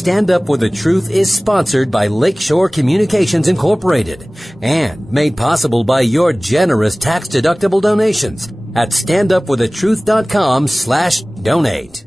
Stand Up with the Truth is sponsored by Lakeshore Communications Incorporated and made possible by your generous tax-deductible donations at standupwiththetruth.com slash donate.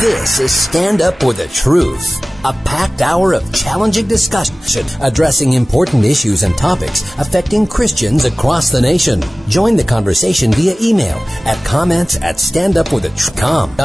This is Stand Up for the Truth, a packed hour of challenging discussion addressing important issues and topics affecting Christians across the nation. Join the conversation via email at comments at standupwiththetruth.com.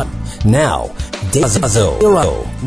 Now, Dazzo.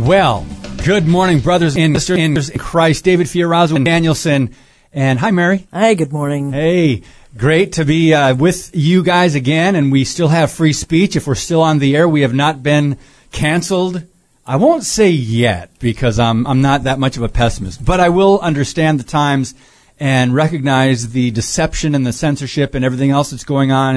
Well, good morning, brothers and sisters in Christ. David Fiorazo and Danielsen. And hi, Mary. Hi, good morning. Hey, great to be uh, with you guys again. And we still have free speech. If we're still on the air, we have not been canceled. I won't say yet because I'm, I'm not that much of a pessimist, but I will understand the times and recognize the deception and the censorship and everything else that's going on.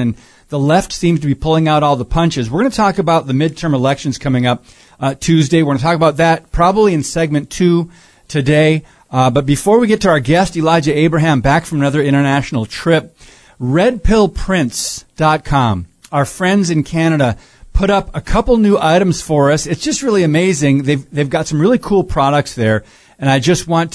And the left seems to be pulling out all the punches. We're going to talk about the midterm elections coming up uh, Tuesday. We're going to talk about that probably in segment two today. Uh, but before we get to our guest, Elijah Abraham, back from another international trip, redpillprints.com. our friends in Canada, put up a couple new items for us. It's just really amazing. They've, they've got some really cool products there. And I just want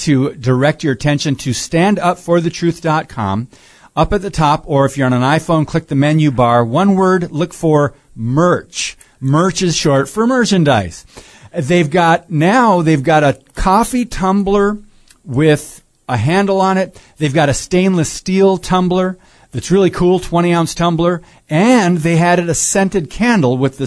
to direct your attention to standupforthetruth.com. Up at the top, or if you're on an iPhone, click the menu bar. One word, look for merch. Merch is short for merchandise. They've got, now they've got a coffee tumbler with a handle on it. They've got a stainless steel tumbler that's really cool, 20 ounce tumbler. And they had it a scented candle with the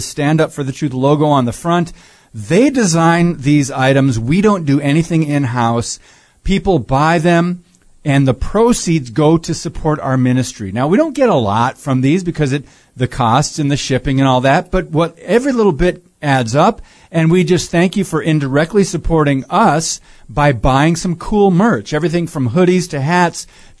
Stand Up for the Truth logo on the front. They design these items. We don't do anything in house. People buy them and the proceeds go to support our ministry. Now we don't get a lot from these because it, the costs and the shipping and all that, but what every little bit adds up. And we just thank you for indirectly supporting us by buying some cool merch. Everything from hoodies to hats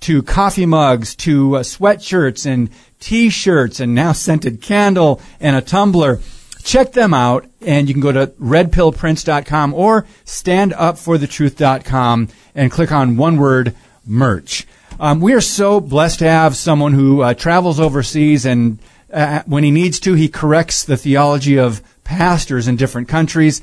to coffee mugs to uh, sweatshirts and t-shirts and now scented candle and a tumbler. Check them out and you can go to redpillprints.com or standupforthetruth.com and click on one word merch. Um, we are so blessed to have someone who uh, travels overseas and uh, when he needs to, he corrects the theology of pastors in different countries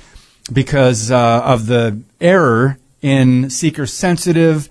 because uh, of the error in seeker sensitive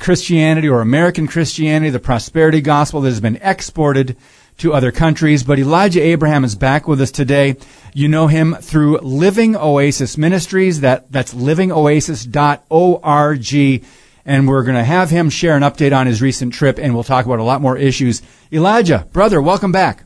Christianity or American Christianity, the prosperity gospel that has been exported to other countries. But Elijah Abraham is back with us today. You know him through Living Oasis Ministries. That, that's livingoasis.org. And we're going to have him share an update on his recent trip and we'll talk about a lot more issues. Elijah, brother, welcome back.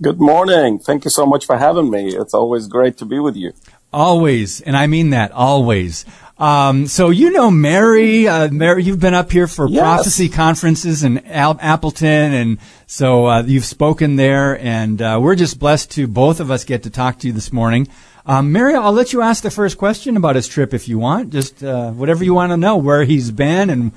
Good morning. Thank you so much for having me. It's always great to be with you. Always. And I mean that always. Um, so you know Mary, uh, Mary, you've been up here for Yes. prophecy conferences in Al- Appleton, and so uh, you've spoken there, and uh, we're just blessed to both of us get to talk to you this morning. Um, Mary, I'll let you ask the first question about his trip if you want, just uh, whatever you want to know, where he's been and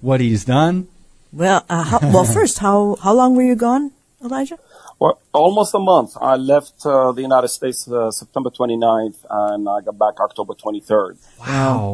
what he's done. Well, uh, how, well, first, how how long were you gone, Elijah? Well, almost a month. I left uh, the United States uh, September 29th and I got back October 23rd. Wow.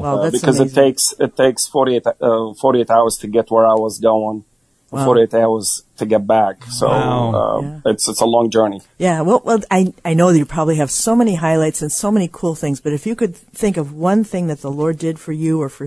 Wow, Uh, that's because amazing. it takes it takes 48 uh, 48 hours to get where I was going. Wow. 48 hours to get back. So Wow. uh, Yeah. it's it's a long journey. Yeah, well, well, I I know that you probably have so many highlights and so many cool things, but if you could think of one thing that the Lord did for you or for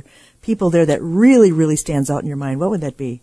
people there that really, really stands out in your mind, what would that be?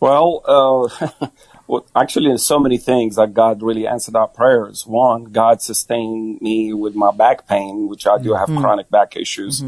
Well, uh, well, actually, there's so many things that God really answered our prayers. One, God sustained me with my back pain, which I do have chronic back issues,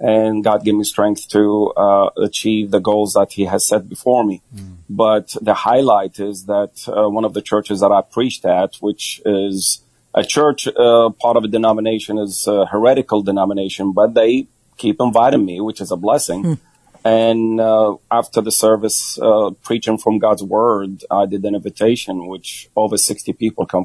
and God gave me strength to uh, achieve the goals that He has set before me. But the highlight is that uh, one of the churches that I preached at, which is a church, uh, part of a denomination, is a heretical denomination, but they keep inviting me, which is a blessing. And uh, after the service, uh, preaching from God's word, I did an invitation, which over 60 people come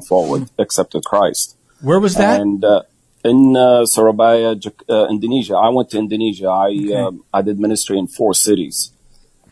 forward, accepted Christ. Where was that? And uh, in uh, Surabaya, uh, Indonesia, I went to Indonesia. I um, I did ministry in four cities.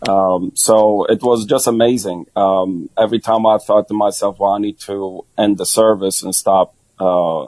Um, so it was just amazing. Um, every time I thought to myself, well, I need to end the service and stop. Uh,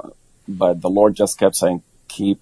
but the Lord just kept saying, keep,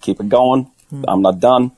keep it going. I'm not done.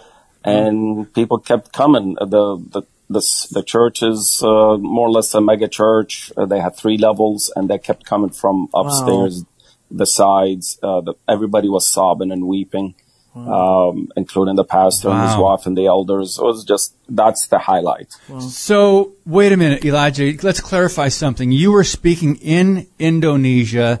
And people kept coming. The, the, the, the church is, uh, more or less a mega church. Uh, they had three levels and they kept coming from upstairs, the sides. Uh, the, everybody was sobbing and weeping, um, including the pastor and his wife and the elders. It was just that's the highlight. So wait a minute, Elijah. Let's clarify something. You were speaking in Indonesia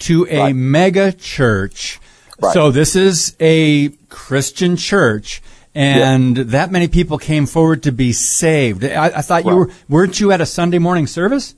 to a Right. mega church. Right. So this is a Christian church, and that many people came forward to be saved. I, I thought you were. Weren't you at a Sunday morning service?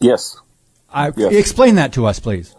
Yes. I, Yes. Explain that to us, please.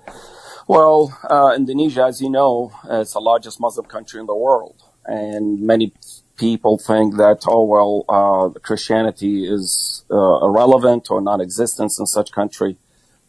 Well, uh, Indonesia, as you know, is the largest Muslim country in the world, and many people think that oh well, uh, Christianity is uh, irrelevant or non-existent in such country.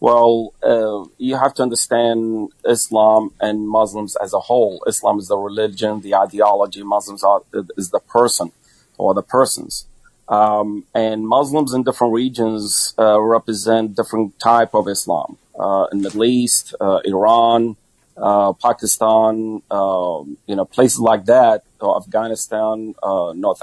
Well, uh, you have to understand Islam and Muslims as a whole. Islam is the religion, the ideology. Muslims are is the person or the persons. Um, and Muslims in different regions uh, represent different type of Islam. Uh, in the Middle East, uh, Iran, uh, Pakistan, um, you know, places like that, Afghanistan, uh, North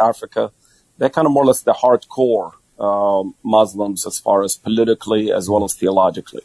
Africa, they're kind of more or less the hardcore um, Muslims as far as politically as well as theologically.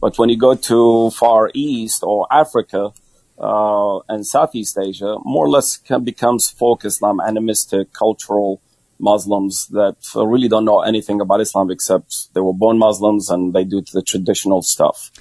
But when you go to Far East or Africa uh, and Southeast Asia, more or less can, becomes folk Islam, animistic, cultural Muslims that uh, really don't know anything about Islam except they were born Muslims and they do the traditional stuff.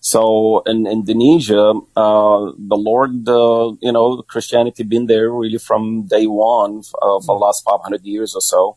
So in Indonesia, uh, the Lord, uh, you know, Christianity been there really from day one uh, for the last 500 years or so.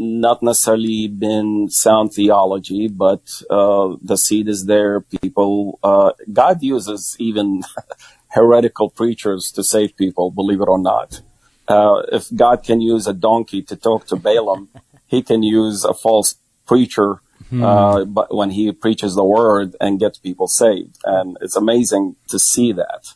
Not necessarily been sound theology, but uh, the seed is there. People, uh, God uses even heretical preachers to save people, believe it or not. Uh, if God can use a donkey to talk to Balaam, he can use a false preacher uh, but when he preaches the word and gets people saved. And it's amazing to see that.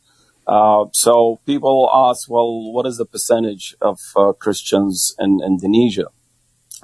Uh, so people ask, well, what is the percentage of uh, Christians in Indonesia?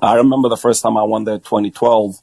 I remember the first time I went there, 2012.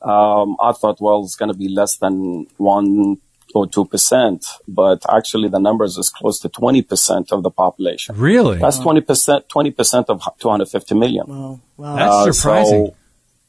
Um, I thought, well, it's going to be less than one or two percent, but actually the numbers is close to 20 percent of the population. Really? That's 20 percent, 20 percent of 250 million. Wow. Wow. That's Uh, surprising. so-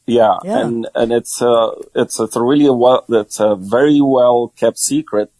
yeah, Yeah. and and it's uh it's it's really a well it's a very well kept secret,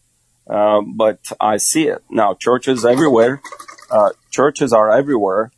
um, but I see it now. Churches everywhere, uh, churches are everywhere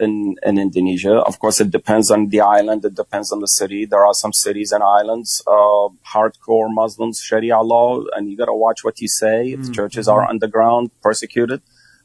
in in Indonesia. Of course, it depends on the island. It depends on the city. There are some cities and islands, uh, hardcore Muslims, Sharia law, and you got to watch what you say. If the churches are underground, persecuted.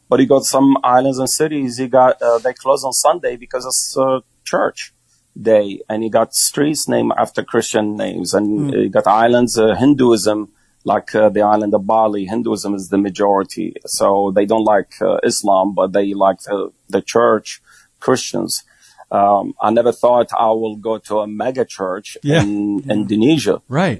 But you got some islands and cities. You got uh, they close on Sunday because it's uh, church day, and you got streets named after Christian names, and you got islands. Uh, Hinduism, like uh, the island of Bali, Hinduism is the majority, so they don't like uh, Islam, but they like the, the church, Christians. Um, I never thought I will go to a mega church Yeah. in Indonesia, Right.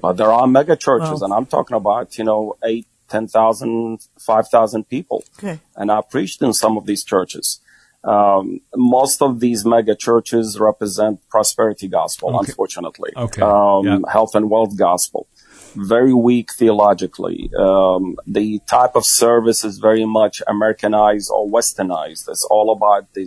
but there are mega churches, Wow. and I'm talking about you know eight, ten thousand, five thousand people Okay. and I preached in some of these churches. Um, most of these mega churches represent prosperity gospel, Okay. unfortunately. Okay. Um, Yeah. Health and wealth gospel. Very weak theologically. Um, the type of service is very much Americanized or westernized. It's all about the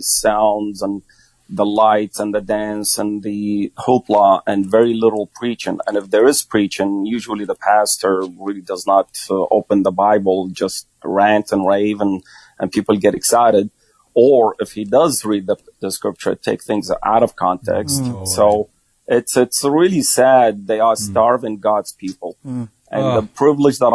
sounds and the lights and the dance and the hoopla and very little preaching. And if there is preaching, usually the pastor really does not uh, open the Bible, just rant and rave and, and people get excited. Or if he does read the, the scripture, take things out of context. So it's, it's really sad. They are starving God's people. And Oh. the privilege that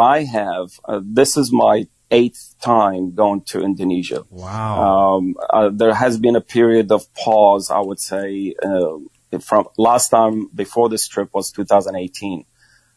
I have, uh, this is my eighth time going to Indonesia. Wow. Um, uh, there has been a period of pause, I would say, uh, from last time before this trip was 2018.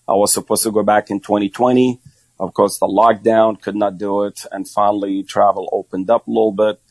I was supposed to go back in 2020. Of course, the lockdown could not do it. And finally travel opened up a little bit.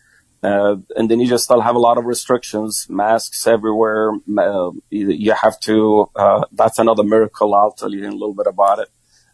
Uh, Indonesia still have a lot of restrictions, masks everywhere. Uh, you have to, uh, that's another miracle. I'll tell you in a little bit about it.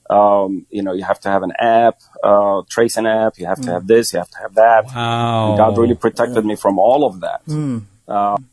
Um, you know, you have to have an app, uh, tracing app. You have to have this, you have to have that. wow. God really protected me from all of that.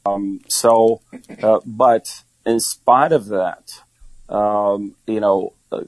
Um, so, uh, but in spite of that, um, you know, uh,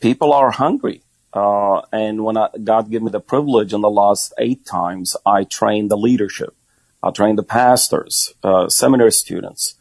people are hungry. Uh, and when I, God gave me the privilege in the last eight times, I trained the leadership. I trained the pastors, uh, seminary students,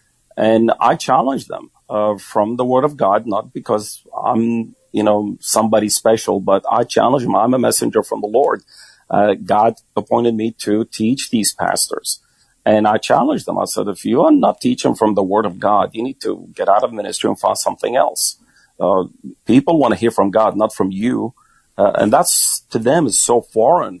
and I challenged them, uh, from the word of God, not because I'm you know, somebody special, but I challenge them. I'm a messenger from the Lord. Uh, God appointed me to teach these pastors. And I challenged them. I said, if you are not teaching from the word of God, you need to get out of ministry and find something else. Uh, people want to hear from God, not from you. Uh, and that's to them is so foreign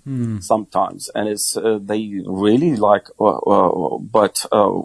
mm. sometimes. And it's, uh, they really like, uh, uh, but, uh,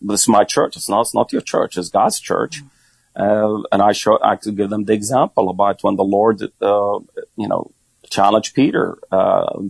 this is my church. It's not, it's not your church. It's God's church. Mm. and I show, I could give them the example about when the Lord, you know, challenged Peter,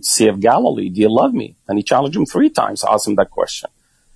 Sea of Galilee, do you love me? And he challenged him three times, asked him that question.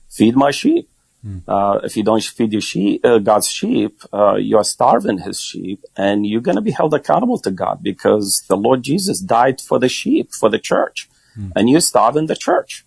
Feed my sheep. Mm. Uh, if you don't feed your sheep, uh, God's sheep, uh, you're starving his sheep and you're going to be held accountable to God because the Lord Jesus died for the sheep, for the church mm. and you're starving the church.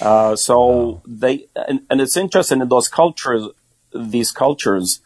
Uh, so wow. they, and, and, it's interesting in those cultures, these cultures,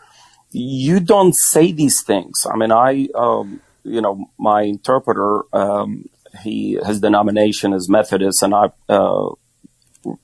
you don't say these things. I mean, I, um, you know, my interpreter, um, he, his denomination is Methodist and I, uh,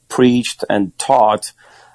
preached and taught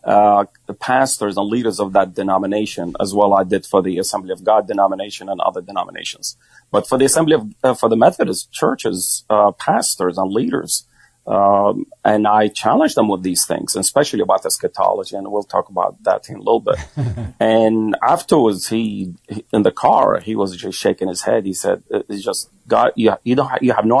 uh, the pastors and leaders of that denomination, as well I did for the Assembly of God denomination and other denominations. But for the Assembly of, uh, for the Methodist churches, uh, pastors and leaders, um, and I challenged them with these things, especially about eschatology, and we'll talk about that in a little bit. and afterwards, he, he, in the car, he was just shaking his head. He said, "It's just God. You, you don't. You have no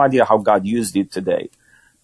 idea how God used you today."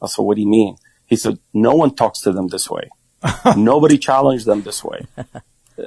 I said, "What do you mean?" He said, "No one talks to them this way." nobody challenged them this way.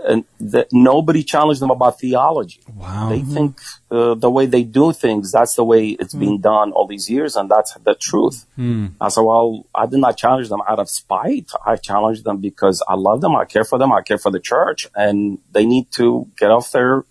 And that nobody challenged them about theology. Wow. They mm-hmm. think uh, the way they do things, that's the way it's mm. been done all these years, and that's the truth. Mm. I said, well, I did not challenge them out of spite. I challenged them because I love them, I care for them, I care for the church, and they need to get off their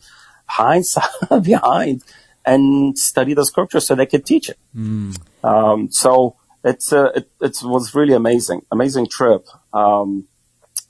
hinds behind and study the scripture so they can teach it. Mm. Um, so it's uh, it, it was really amazing, amazing trip. Um,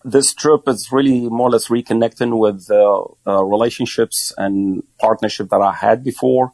this trip is really more or less reconnecting with uh, uh, relationships and partnership that I had before.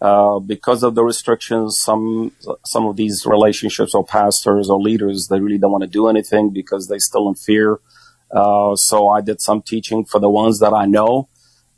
Uh, because of the restrictions, some some of these relationships or pastors or leaders they really don't want to do anything because they're still in fear. Uh, so I did some teaching for the ones that I know,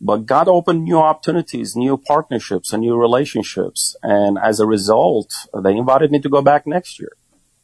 but God opened new opportunities, new partnerships, and new relationships. And as a result, they invited me to go back next year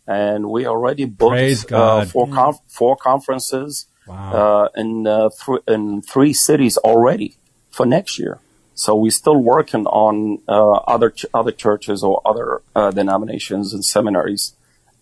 and we already booked uh, four conf- four conferences wow. uh, in uh, th- in three cities already for next year. So we're still working on uh, other ch- other churches or other uh, denominations and seminaries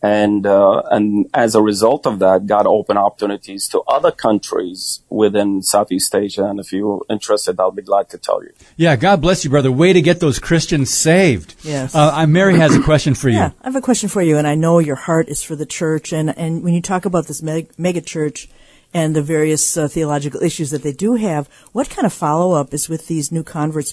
and uh, and as a result of that, God opened opportunities to other countries within Southeast Asia. And if you're interested, I'll be glad to tell you. Yeah, God bless you, brother. Way to get those Christians saved. Yes. Uh, Mary has a question for you. Yeah, I have a question for you, and I know your heart is for the church. And and when you talk about this mega church and the various uh, theological issues that they do have, what kind of follow up is with these new converts?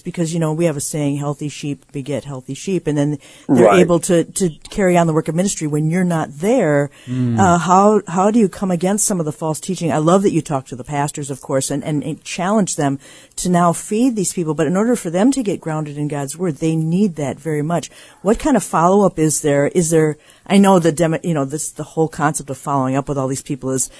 Because you know we have a saying, "Healthy sheep beget healthy sheep," and then they're right. able to to carry on the work of ministry when you're not there. Mm. Uh, how how do you come against some of the false teaching? I love that you talk to the pastors, of course, and, and, and challenge them to now feed these people. But in order for them to get grounded in God's word, they need that very much. What kind of follow up is there? Is there I know the demo, you know, this, the whole concept of following up with all these people is,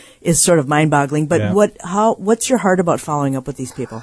is sort of mind boggling, but yeah. what, how, what's your heart about following up with these people?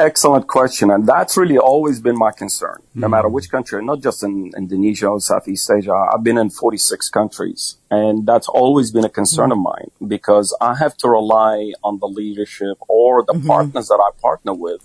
Excellent question. And that's really always been my concern, mm-hmm. no matter which country, not just in Indonesia or Southeast Asia. I've been in 46 countries and that's always been a concern mm-hmm. of mine because I have to rely on the leadership or the mm-hmm. partners that I partner with,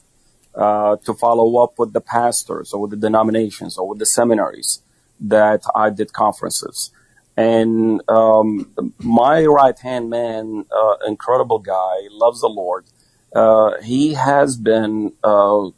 uh, to follow up with the pastors or with the denominations or with the seminaries that I did conferences. And um, my right hand man, uh, incredible guy, loves the Lord. Uh, he has been uh,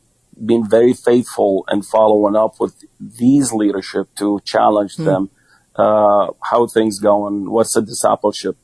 been very faithful and following up with these leadership to challenge mm. them. Uh, how things going? What's the discipleship?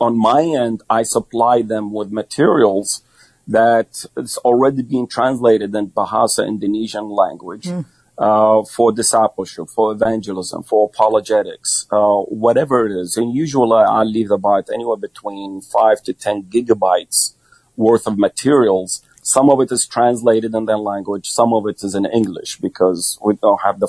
On my end, I supply them with materials that is already being translated in Bahasa Indonesian language. Mm uh, for discipleship, for evangelism, for apologetics, uh, whatever it is. And usually I leave about anywhere between five to 10 gigabytes worth of materials. Some of it is translated in their language. Some of it is in English because we don't have the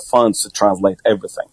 funds to translate everything.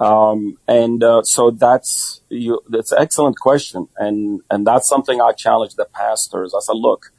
Um, and uh, so that's you, that's an excellent question, and and that's something I challenge the pastors. I said, look,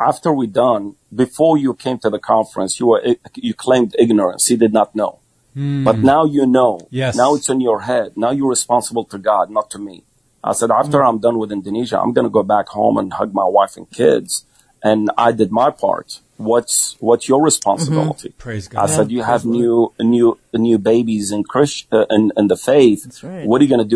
after we done, before you came to the conference, you were you claimed ignorance. You did not know, Hmm. but now you know. Yes. Now it's in your head. Now you're responsible to God, not to me. I said after I'm done with Indonesia, I'm going to go back home and hug my wife and kids, and I did my part. What's what's your responsibility? Praise God. I said you have new new new babies in Christ uh, in, in the faith. That's right. What are you going to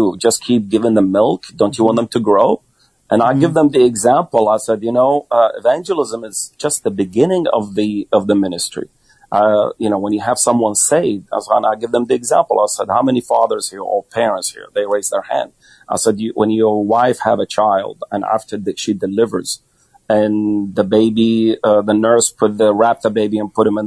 do? Just keep giving them milk? Don't you want them to grow? And I give them the example. I said, you know, uh, evangelism is just the beginning of the of the ministry. Uh, you know, when you have someone saved, I, said, and I give them the example. I said, how many fathers here or parents here? They raise their hand. I said, you, when your wife have a child and after that she delivers, and the baby, uh, the nurse put the wrap the baby and put him in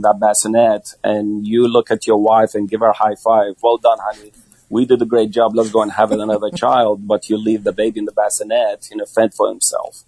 that bassinet, and you look at your wife and give her a high five. Well done, honey. We did a great job. Let's go and have another child. But you leave the baby in the bassinet, you know, fend for himself.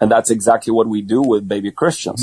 And that's exactly what we do with baby Christians.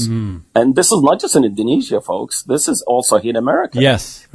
And this is not just in Indonesia, folks. This is also here in America. Yes.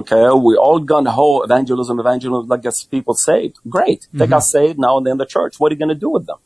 Okay, we all gun ho evangelism, evangelism that gets people saved. Great, they got saved now and then the church. What are you going to do with them?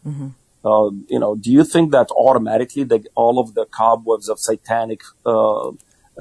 Uh, you know, do you think that automatically they, all of the cobwebs of satanic uh,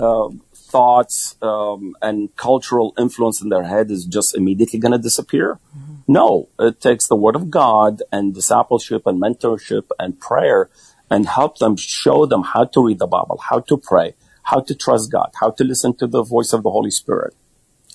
uh, thoughts um, and cultural influence in their head is just immediately going to disappear? No, it takes the word of God and discipleship and mentorship and prayer and help them show them how to read the Bible, how to pray, how to trust God, how to listen to the voice of the Holy Spirit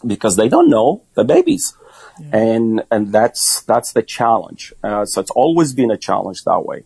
because they don't know the babies. And, and that's, that's the challenge. Uh, so it's always been a challenge that way.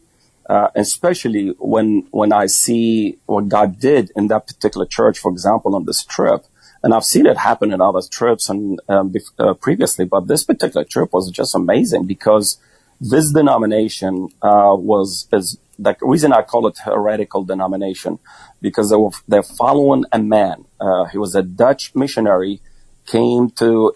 Uh, especially when, when I see what God did in that particular church, for example, on this trip. And I've seen it happen in other trips and, um, bef- uh, previously, but this particular trip was just amazing because this denomination, uh, was, is the reason I call it heretical denomination because they were, they're following a man. Uh, he was a Dutch missionary came to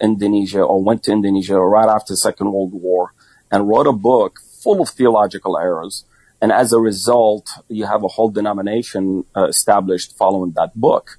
Indonesia or went to Indonesia right after the Second World War and wrote a book full of theological errors. And as a result, you have a whole denomination uh, established following that book.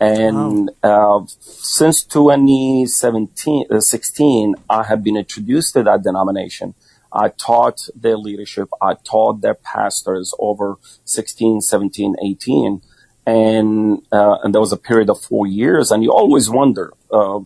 And uh, since 2017, uh, 16, I have been introduced to that denomination. I taught their leadership. I taught their pastors over 16, 17, 18. And, uh, and there was a period of four years. And you always wonder, uh,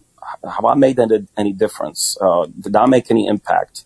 have I made any, any difference? Uh, did I make any impact?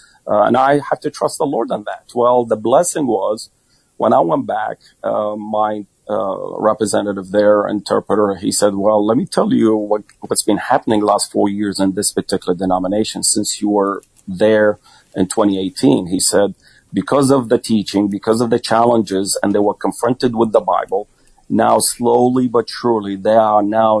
Uh, and I have to trust the Lord on that. Well, the blessing was when I went back, uh, my uh, representative there, interpreter, he said, well, let me tell you what, what's been happening last four years in this particular denomination since you were there in 2018. He said, because of the teaching, because of the challenges, and they were confronted with the Bible, now slowly but surely they are now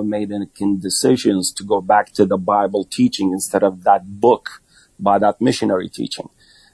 making decisions to go back to the Bible teaching instead of that book by that missionary teaching.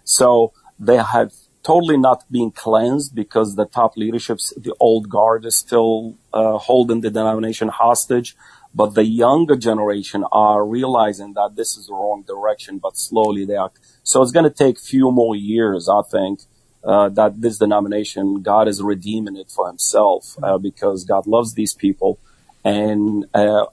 So they have totally not been cleansed because the top leaderships, the old guard is still uh, holding the denomination hostage. But the younger generation are realizing that this is the wrong direction, but slowly they are. So it's going to take few more years, I think, uh, that this denomination, God is redeeming it for himself, uh, because God loves these people. And, uh,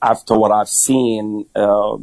after what I've seen, uh,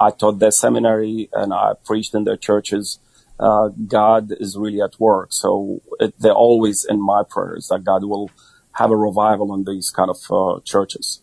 I taught their seminary and I preached in their churches. Uh, God is really at work. So it, they're always in my prayers that God will have a revival in these kind of, uh, churches.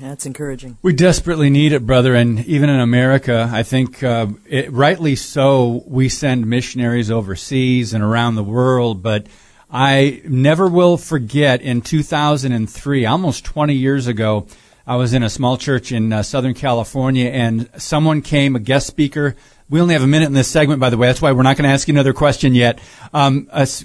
That's encouraging. We desperately need it, brother, and even in America, I think uh, it, rightly so. We send missionaries overseas and around the world, but I never will forget. In 2003, almost 20 years ago, I was in a small church in uh, Southern California, and someone came, a guest speaker. We only have a minute in this segment, by the way. That's why we're not going to ask you another question yet. Um, a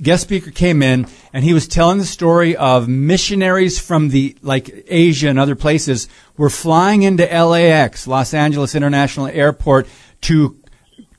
guest speaker came in, and he was telling the story of missionaries from the like Asia and other places were flying into LAX, Los Angeles International Airport, to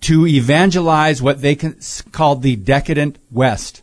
to evangelize what they called the decadent West.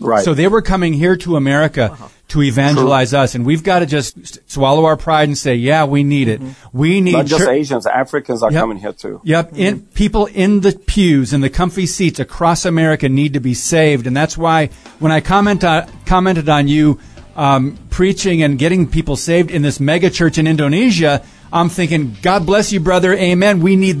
Right. So they were coming here to America uh-huh. to evangelize us, and we've got to just swallow our pride and say, "Yeah, we need it. Mm-hmm. We need Not just Asians, Africans are Yep. coming here too. Yep, mm-hmm. in, people in the pews, in the comfy seats across America need to be saved, and that's why when I comment on, commented on you um, preaching and getting people saved in this mega church in Indonesia, I'm thinking, God bless you, brother. Amen. We need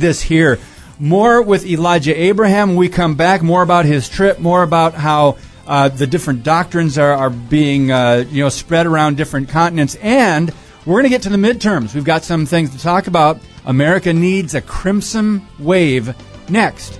this here. More with Elijah Abraham. when We come back more about his trip, more about how Uh, the different doctrines are, are being uh, you know spread around different continents, and we're going to get to the midterms. We've got some things to talk about. America needs a crimson wave next.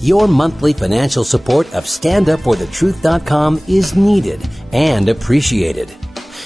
Your monthly financial support of StandUpForTheTruth.com is needed and appreciated.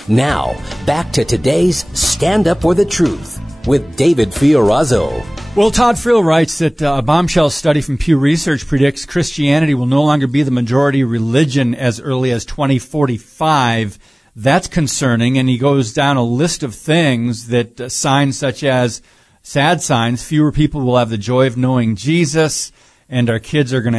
Now, back to today's Stand Up for the Truth with David Fiorazo. Well, Todd Friel writes that uh, a bombshell study from Pew Research predicts Christianity will no longer be the majority religion as early as 2045. That's concerning, and he goes down a list of things that uh, signs such as sad signs, fewer people will have the joy of knowing Jesus, and our kids are going to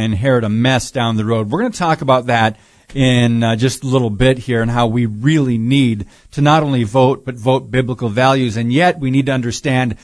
inherit a mess down the road. We're going to talk about that in uh, just a little bit here and how we really need to not only vote, but vote biblical values. And yet we need to understand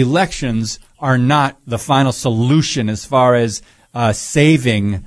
elections are not the final solution as far as uh, saving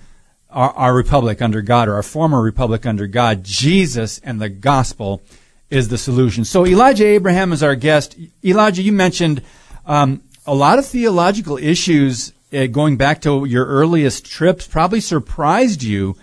our, our republic under God or our former republic under God. Jesus and the gospel is the solution. So Elijah Abraham is our guest. Elijah, you mentioned um, a lot of theological issues uh, going back to your earliest trips probably surprised you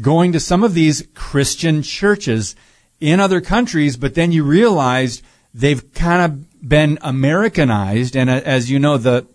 going to some of these Christian churches in other countries, but then you realized they've kind of been Americanized. And uh, as you know, the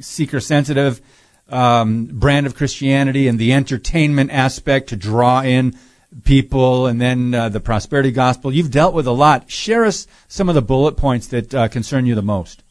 seeker sensitive um, brand of Christianity and the entertainment aspect to draw in people and then uh, the prosperity gospel. You've dealt with a lot. Share us some of the bullet points that uh, concern you the most.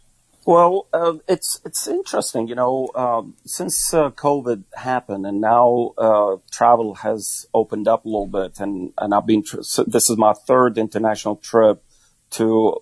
Well, uh, it's it's interesting, you know, um, since uh, COVID happened and now uh, travel has opened up a little bit, and and I've been tr- so this is my third international trip to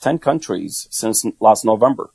uh, ten countries since last November,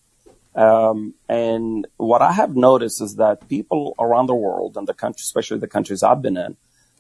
um, and what I have noticed is that people around the world and the country, especially the countries I've been in,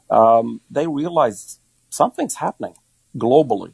um, they realize something's happening globally,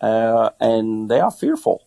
uh, and they are fearful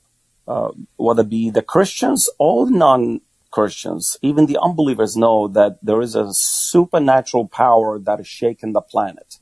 uh, whether it be the Christians or non-Christians, even the unbelievers know that there is a supernatural power that is shaking the planet.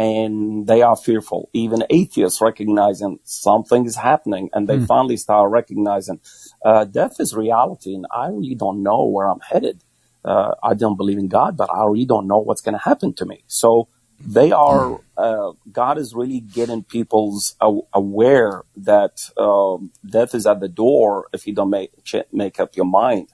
And they are fearful. Even atheists recognizing something is happening and they mm. finally start recognizing, uh, death is reality and I really don't know where I'm headed. Uh, I don't believe in God, but I really don't know what's going to happen to me. So they are uh, God is really getting people's aware that um, death is at the door if you don't make make up your mind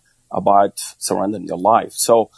about surrendering your life. So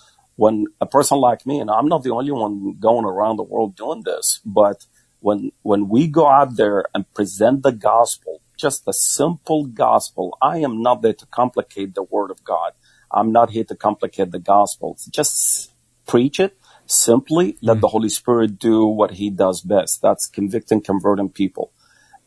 when a person like me, and I'm not the only one going around the world doing this, but when when we go out there and present the gospel, just the simple gospel, I am not there to complicate the word of God. I'm not here to complicate the gospel. Just preach it Simply let mm the Holy Spirit do what he does best. That's convicting, converting people.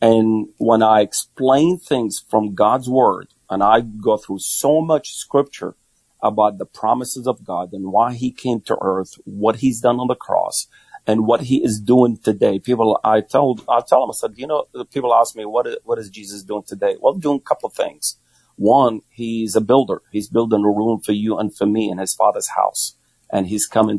And when I explain things from God's word and I go through so much scripture about the promises of God and why he came to earth, what he's done on the cross and what he is doing today. People, I told, I tell them, I said, you know, people ask me, what is, what is Jesus doing today? Well, doing a couple of things. One, he's a builder. He's building a room for you and for me in his father's house and he's coming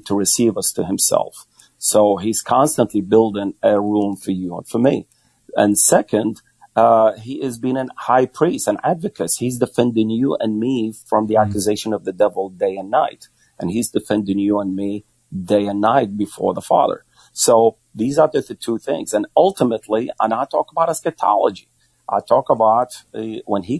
to receive us to himself. So he's constantly building a room for you and for me. And second, uh, he is being a high priest and advocate. He's defending you and me from the mm-hmm. accusation of the devil day and night. And he's defending you and me day and night before the Father. So these are the, the two things. And ultimately, and I talk about eschatology. I talk about uh, when he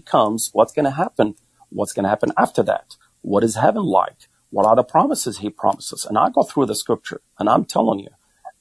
comes, what's going to happen? What's going to happen after that? What is heaven like? What are the promises he promises? And I go through the scripture and I'm telling you,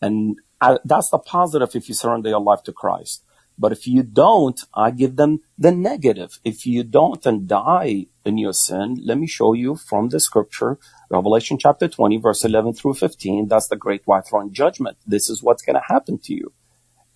and I, that's the positive if you surrender your life to Christ. But if you don't, I give them the negative. If you don't and die in your sin, let me show you from the scripture, Revelation chapter 20, verse 11 through 15. That's the great white throne judgment. This is what's going to happen to you.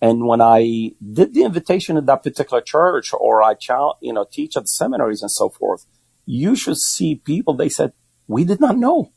And when I did the invitation at that particular church or I, you know, teach at the seminaries and so forth, you should see people, they said, we did not know.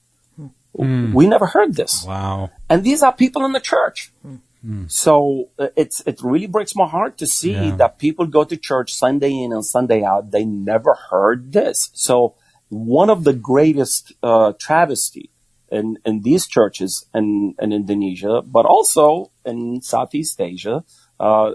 Mm. We never heard this. Wow. And these are people in the church. Mm. So uh, it's, it really breaks my heart to see yeah. that people go to church Sunday in and Sunday out. They never heard this. So one of the greatest, uh, travesty in, in these churches in, in Indonesia, but also in Southeast Asia, uh,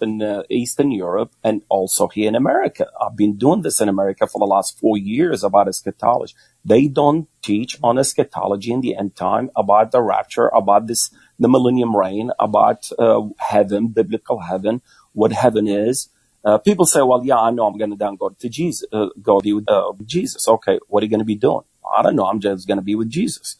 in uh, Eastern Europe and also here in America. I've been doing this in America for the last four years about eschatology. They don't teach on eschatology in the end time about the rapture, about this, the millennium reign, about uh, heaven, biblical heaven, what heaven is. Uh, people say, well, yeah, I know I'm going to down go to Jesus, uh, go be with uh, Jesus. Okay. What are you going to be doing? I don't know. I'm just going to be with Jesus.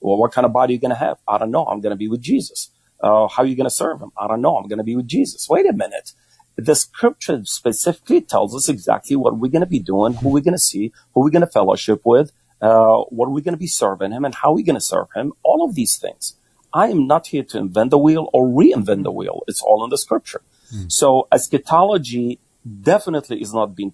Well, what kind of body are you going to have? I don't know. I'm going to be with Jesus. Uh, how are you going to serve him? I don't know. I'm going to be with Jesus. Wait a minute. The scripture specifically tells us exactly what we're going to be doing, who we're going to see, who we're going to fellowship with, uh, what are we going to be serving him and how are we going to serve him? All of these things. I am not here to invent the wheel or reinvent the wheel. It's all in the scripture. Mm. So eschatology definitely is not being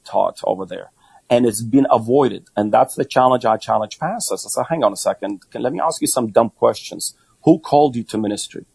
taught over there and it's been avoided. And that's the challenge I challenge pastors. I said, hang on a second. Can, let me ask you some dumb questions. Who called you to ministry?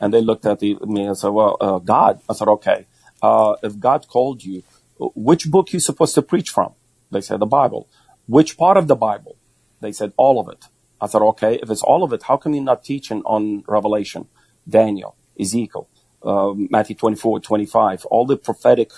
And they looked at me and said, well, uh, God. I said, okay. Uh, if God called you, which book you supposed to preach from? They said the Bible. Which part of the Bible? They said all of it. I said, okay, if it's all of it, how come you're not teaching on Revelation, Daniel, Ezekiel, uh, Matthew 24, 25, all the prophetic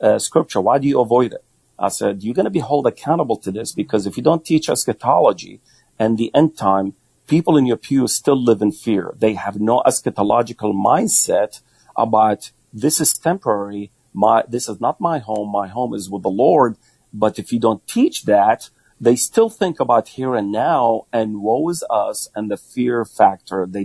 uh, scripture? Why do you avoid it? I said, you're going to be held accountable to this because if you don't teach eschatology and the end time, people in your pew still live in fear. They have no eschatological mindset about this is temporary. My, this is not my home. My home is with the Lord. But if you don't teach that, they still think about here and now and woe is us and the fear factor. They're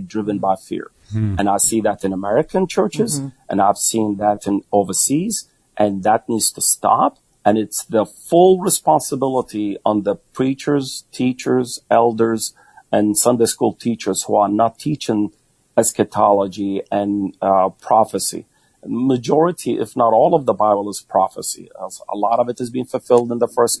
driven by fear. Hmm. And I see that in American churches mm-hmm. and I've seen that in overseas and that needs to stop. And it's the full responsibility on the preachers, teachers, elders, and Sunday school teachers who are not teaching eschatology and uh, prophecy. Majority, if not all of the Bible is prophecy. A lot of it is being fulfilled in the first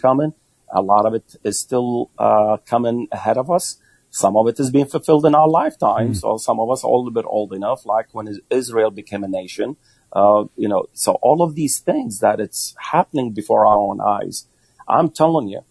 coming. A lot of it is still uh, coming ahead of us. Some of it is being fulfilled in our lifetime. Mm. So some of us are a little bit old enough, like when Israel became a nation. Uh, you know, so all of these things that it's happening before our own eyes. I'm telling you,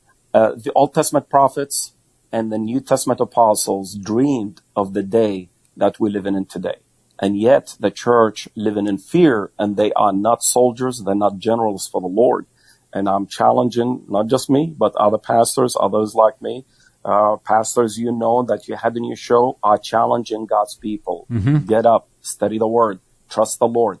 uh, the Old Testament prophets, and the New Testament apostles dreamed of the day that we live in today. And yet the church living in fear and they are not soldiers. They're not generals for the Lord. And I'm challenging not just me, but other pastors, others like me, uh, pastors you know that you had in your show are challenging God's people. Mm-hmm. Get up, study the word, trust the Lord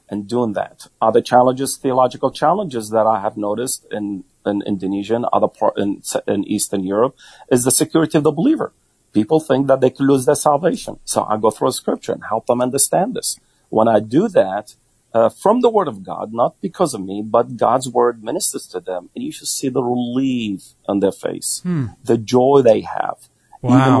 and doing that. Other challenges, theological challenges that I have noticed in in Indonesia and other part in, in Eastern Europe is the security of the believer. People think that they could lose their salvation. So I go through a scripture and help them understand this. When I do that, uh, from the word of God, not because of me, but God's word ministers to them. And you should see the relief on their face, hmm. the joy they have. Wow. Even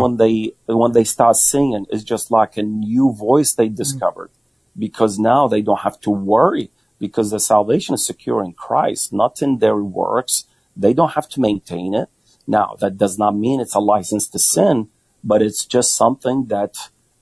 when they, when they start singing, it's just like a new voice they discovered hmm. because now they don't have to worry because the salvation is secure in Christ, not in their works. They don't have to maintain it. Now, that does not mean it's a license to sin, but it's just something that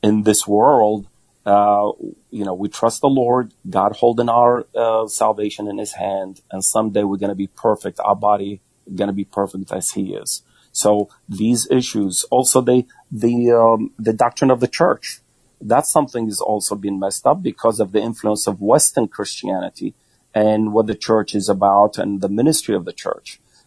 in this world, uh, you know, we trust the Lord, God holding our uh, salvation in his hand, and someday we're going to be perfect. Our body going to be perfect as he is. So these issues, also the, the, um, the doctrine of the church, that something is also being messed up because of the influence of Western Christianity and what the church is about and the ministry of the church.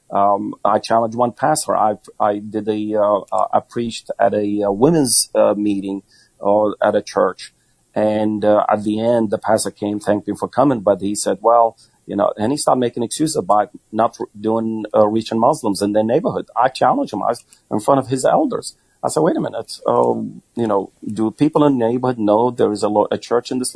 Um, I challenged one pastor. I, I did a, uh I preached at a, a uh, women's uh, meeting or at a church. And uh, at the end, the pastor came, thanked me for coming, but he said, well, you know, and he started making excuses about not doing uh, reaching Muslims in their neighborhood. I challenged him. I was in front of his elders. I said, wait a minute. Um, you know, do people in the neighborhood know there is a, lo- a church in this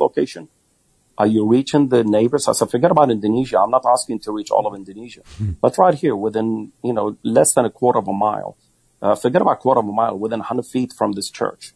location? Are you reaching the neighbors? I said, forget about Indonesia. I'm not asking to reach all of Indonesia, hmm. but right here within, you know, less than a quarter of a mile. Uh, forget about a quarter of a mile within 100 feet from this church.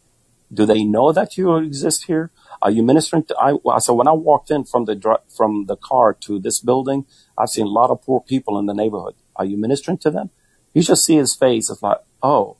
Do they know that you exist here? Are you ministering to, I, I said, when I walked in from the, from the car to this building, I've seen a lot of poor people in the neighborhood. Are you ministering to them? You just see his face. It's like, oh,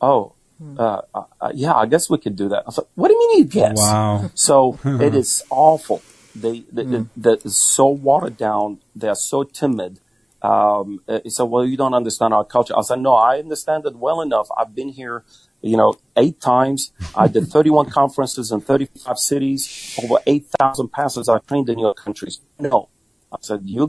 oh, hmm. uh, uh, yeah, I guess we could do that. I thought, what do you mean you guess? Wow. So it is awful. They, they, mm. that is so watered down. They are so timid. Um, he said, well, you don't understand our culture. I said, no, I understand it well enough. I've been here, you know, eight times. I did 31 conferences in 35 cities, over 8,000 pastors I trained in your countries. No. I said, you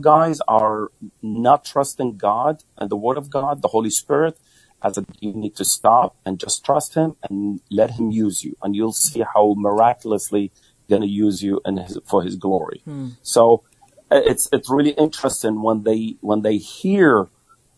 guys are not trusting God and the word of God, the Holy Spirit. I said, you need to stop and just trust him and let him use you. And you'll see how miraculously going to use you in his, for his glory. Hmm. So it's it's really interesting when they when they hear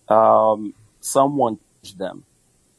um, someone teach them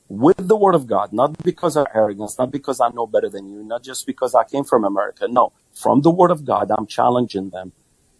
with the word of God, not because of arrogance, not because I know better than you, not just because I came from America. No, from the word of God, I'm challenging them,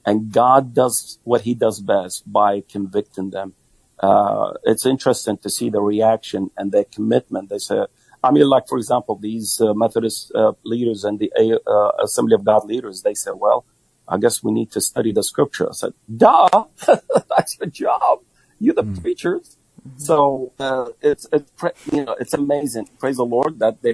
and God does what He does best by convicting them. Uh, it's interesting to see the reaction and their commitment. They say, I mean, like for example, these uh, Methodist uh, leaders and the uh, Assembly of God leaders, they say, well I guess we need to study the scripture. I said, duh, that's your job. You're the mm. preachers. Mm-hmm. So, uh, it's, it's, you know, it's amazing. Praise the Lord that they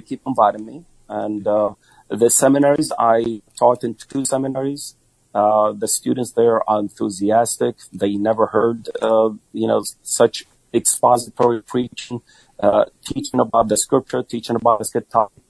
keep inviting me. And, uh, the seminaries, I taught in two seminaries. Uh, the students there are enthusiastic. They never heard, uh, you know, such expository preaching, uh, teaching about the scripture, teaching about the topic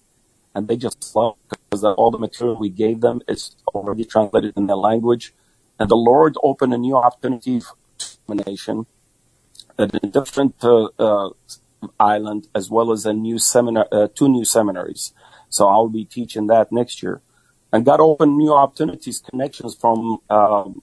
and they just love because all the material we gave them is already translated in their language. And the Lord opened a new opportunity for dissemination at a different uh, uh, island, as well as a new seminar, uh, two new seminaries. So I'll be teaching that next year. And God opened new opportunities, connections from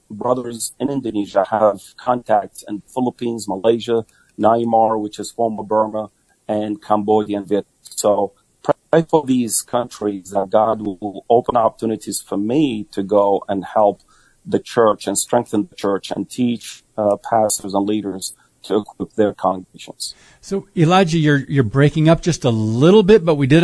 brothers in Indonesia have contacts in Philippines, Malaysia, Myanmar, which is former Burma, and Cambodia and Vietnam. So pray for these countries that God will open opportunities for me to go and help the church and strengthen the church and teach uh, pastors and leaders to equip their congregations. So Elijah, you're you're breaking up just a little bit, but we did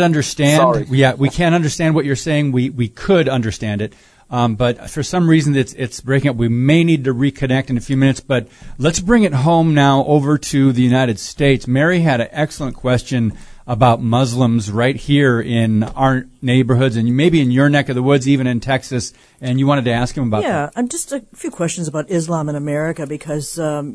understand. Sorry. Yeah, we can't understand what you're saying. We we could understand it. Um, but for some reason it's it's breaking up. We may need to reconnect in a few minutes, but let's bring it home now over to the United States. Mary had an excellent question about Muslims right here in our neighborhoods and maybe in your neck of the woods, even in Texas. And you wanted to ask him about yeah, that. Yeah, just a few questions about Islam in America because, um,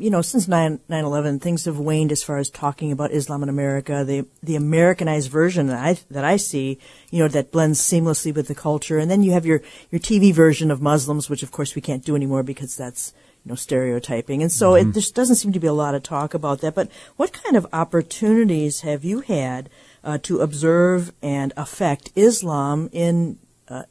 you know, since 9 11, things have waned as far as talking about Islam in America. The, the Americanized version that I, that I see, you know, that blends seamlessly with the culture. And then you have your, your TV version of Muslims, which of course we can't do anymore because that's you know, stereotyping. And so mm-hmm. it, there doesn't seem to be a lot of talk about that. But what kind of opportunities have you had uh, to observe and affect Islam in uh,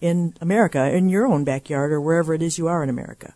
in America, in your own backyard, or wherever it is you are in America?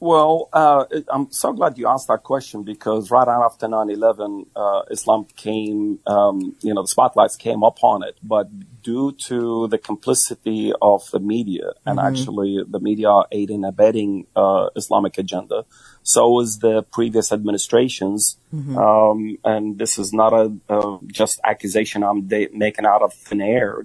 Well, uh, I'm so glad you asked that question because right after 9/11, uh, Islam came, um, you know, the spotlights came upon it, but due to the complicity of the media and mm-hmm. actually the media aiding abetting uh, Islamic agenda. So is the previous administrations. Mm-hmm. Um, and this is not a, a just accusation I'm de- making out of thin air.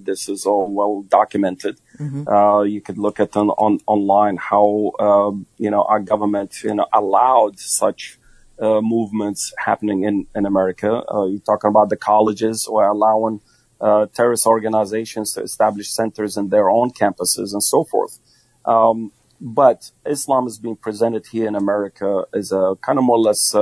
This is all well documented. Mm-hmm. Uh, you could look at on, on online how, uh, you know, our government, you know, allowed such uh, movements happening in, in America. Uh, you're talking about the colleges or allowing uh, terrorist organizations to establish centers in their own campuses and so forth. Um, but Islam is being presented here in America as a kind of more or less uh,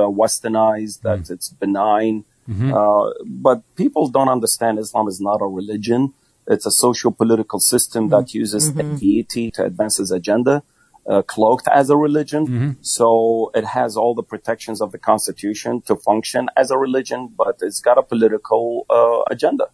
westernized, that mm-hmm. it's benign. Mm-hmm. Uh, but people don't understand Islam is not a religion. It's a social political system mm-hmm. that uses mm-hmm. deity to advance its agenda, uh, cloaked as a religion. Mm-hmm. So it has all the protections of the constitution to function as a religion, but it's got a political uh, agenda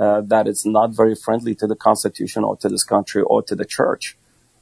uh, that is not very friendly to the Constitution or to this country or to the church.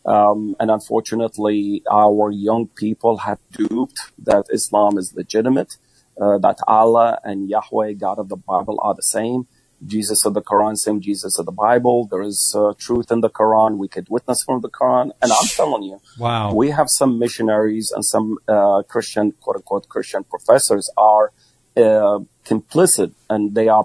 Um, and unfortunately, our young people have duped that Islam is legitimate, uh, that Allah and Yahweh, God of the Bible, are the same. Jesus of the Quran, same Jesus of the Bible. There is uh, truth in the Quran. We could witness from the Quran. And I'm telling you, wow, we have some missionaries and some uh, Christian, quote unquote, Christian professors are uh, complicit and they are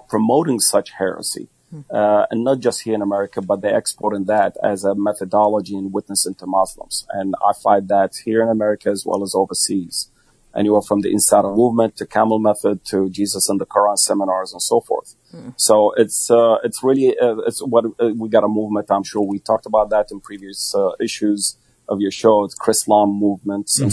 promoting such heresy. Uh, and not just here in America, but they're exporting that as a methodology in witnessing to Muslims. And I find that here in America as well as overseas. Anywhere from the Insider movement to Camel Method to Jesus and the Quran seminars and so forth. Mm. So it's uh, it's really uh, it's what uh, we got a movement. I'm sure we talked about that in previous uh, issues of your show. It's Chrislam movements mm-hmm. and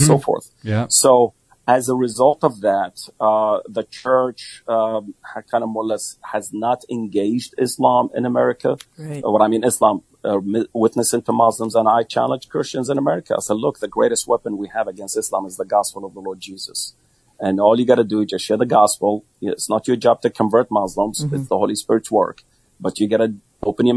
so forth. Yeah. So as a result of that, uh, the church um, kind of more or less has not engaged Islam in America. Right. What I mean, Islam uh, witnessing to Muslims, and I challenge Christians in America. I said, look, the greatest weapon we have against Islam is the gospel of the Lord Jesus. And all you got to do is just share the gospel. It's not your job to convert Muslims. Mm-hmm. It's the Holy Spirit's work. But you got to open your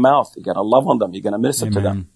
mouth. You got to love on them. You got to minister Amen. to them.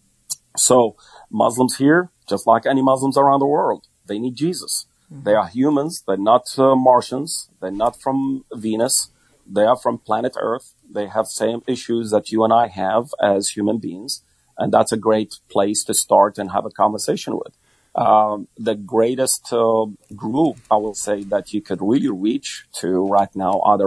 So Muslims here, just like any Muslims around the world, they need Jesus. They are humans. They're not uh, Martians. They're not from Venus. They are from planet Earth. They have same issues that you and I have as human beings. And that's a great place to start and have a conversation with. Um, the greatest uh, group, I will say, that you could really reach to right now are the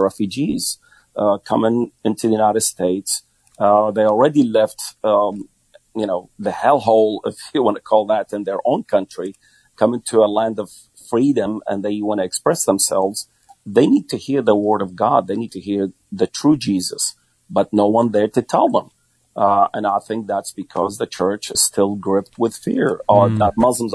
refugees uh, coming into the United States. Uh, they already left, um, you know, the hellhole, if you want to call that, in their own country, coming to a land of freedom, and they want to express themselves. They need to hear the word of God. They need to hear the true Jesus, but no one there to tell them. Uh, and I think that's because the church is still gripped with fear or mm. that Muslims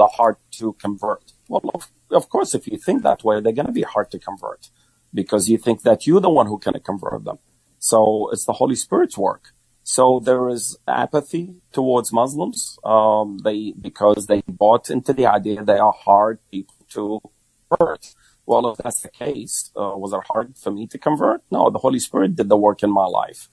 are hard to convert. Well, of, of course, if you think that way, they're going to be hard to convert because you think that you're the one who can convert them. So it's the Holy Spirit's work. So there is apathy towards Muslims. Um, they because they bought into the idea they are hard people to convert. Well, if that's the case, uh, was it hard for me to convert? No, the Holy Spirit did the work in my life.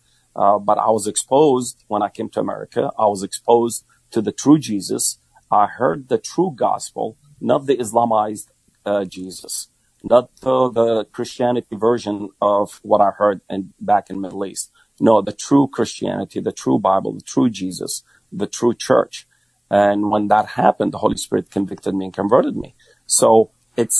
Uh, but I was exposed when I came to America. I was exposed to the true Jesus. I heard the true gospel, not the Islamized uh, Jesus, not the, the, Christianity version of what I heard in, back in Middle East. No, the true Christianity, the true Bible, the true Jesus, the true church. And when that happened, the Holy Spirit convicted me and converted me. So it's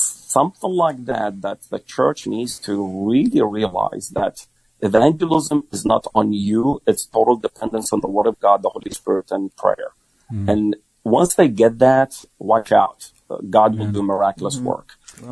something like that that the church needs to really realize that Evangelism is not on you. It's total dependence on the Word of God, the Holy Spirit, and prayer. Mm. And once they get that, watch out. God will do miraculous mm-hmm. work.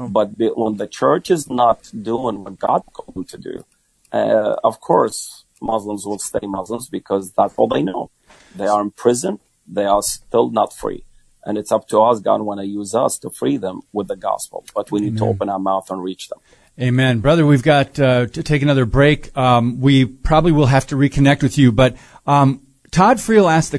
But the, when the church is not doing what God called them to do, uh, of course, Muslims will stay Muslims because that's all they know. They are in prison. They are still not free. And it's up to us, God, want to use us to free them with the gospel. But we need Amen. to open our mouth and reach them. Amen. Brother, we've got uh, to take another break. Um, we probably will have to reconnect with you, but um, Todd Friel asked the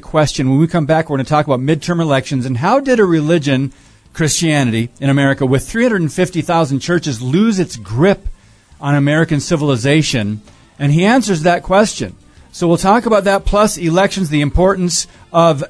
question when we come back, we're going to talk about midterm elections and how did a religion, Christianity, in America, with 350,000 churches, lose its grip on American civilization? And he answers that question. So we'll talk about that, plus elections, the importance of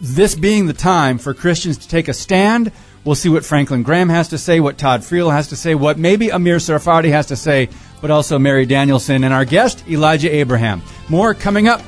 this being the time for Christians to take a stand We'll see what Franklin Graham has to say, what Todd Friel has to say, what maybe Amir Tsarfati has to say, but also Mary Danielsen and our guest, Elijah Abraham. More coming up.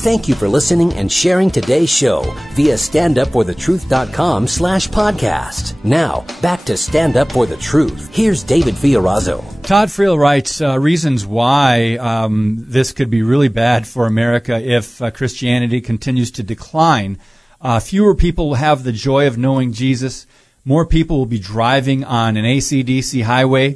Thank you for listening and sharing today's show via standupforthetruth.com slash podcast. Now, back to Stand Up For The Truth. Here's David Fiorazo. Todd Friel writes uh, reasons why um, this could be really bad for America if uh, Christianity continues to decline. Uh, fewer people will have the joy of knowing Jesus. More people will be driving on an ACDC highway,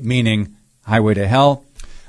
meaning highway to hell.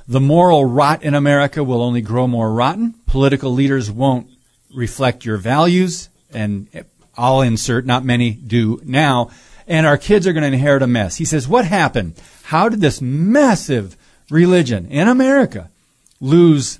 The moral rot in America will only grow more rotten. Political leaders won't reflect your values, and I'll insert, not many do now. And our kids are going to inherit a mess. He says, what happened? How did this massive religion in America lose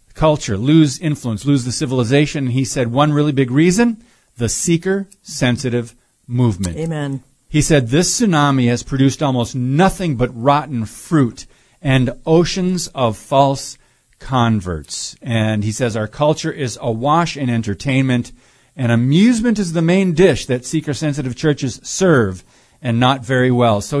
culture, lose influence, lose the civilization? And he said, one really big reason the seeker sensitive movement. Amen. He said this tsunami has produced almost nothing but rotten fruit and oceans of false converts. And he says our culture is awash in entertainment and amusement is the main dish that seeker sensitive churches serve and not very well. So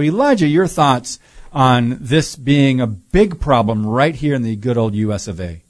Elijah, your thoughts on this being a big problem right here in the good old US of A.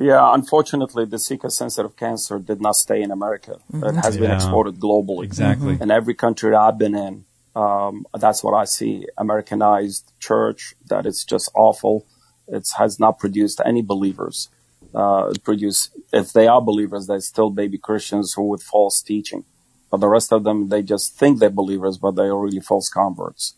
Yeah, unfortunately, the seeker sensitive cancer did not stay in America. Mm-hmm. It has yeah. been exported globally. Exactly. In every country I've been in, um, that's what I see. Americanized church that it's just awful. It has not produced any believers. Uh, produce, if they are believers, they're still baby Christians who with false teaching. But the rest of them, they just think they're believers, but they are really false converts.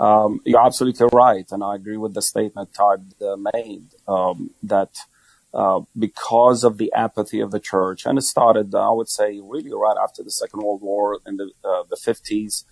Um, you're absolutely right. And I agree with the statement Todd uh, made, um, that uh, because of the apathy of the church. And it started, I would say, really right after the Second World War in the, uh, the 50s,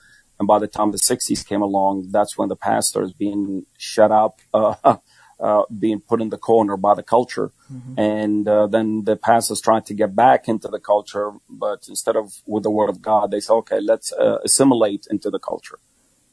And by the time the 60s came along, that's when the pastors being shut up, uh, uh, being put in the corner by the culture. Mm-hmm. And uh, then the pastors trying to get back into the culture, but instead of with the word of God, they say, okay, let's uh, assimilate into the culture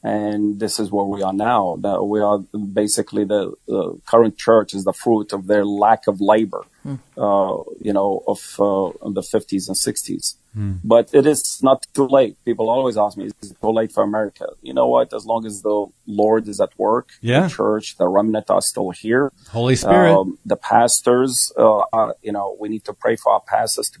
and this is where we are now. That we are basically the, the, current church is the fruit of their lack of labor, mm. uh, you know, of uh, the 50s and 60s. Mm. But it is not too late. People always ask me, "Is it too late for America?" You know what? As long as the Lord is at work, yeah. the church, the remnant are still here. Holy Spirit, um, the pastors, uh, are, you know, we need to pray for our pastors to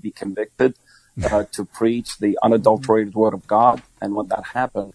be convicted. Uh, to preach the unadulterated word of God, and when that happens,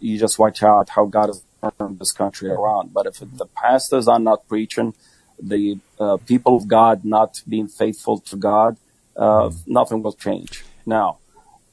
you just watch out how God has turned this country around. But if the pastors are not preaching, the uh, people of God not being faithful to God, uh, nothing will change. Now,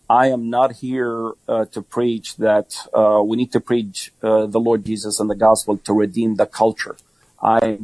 I am not here uh, to preach that uh, we need to preach uh, the Lord Jesus and the gospel to redeem the culture. I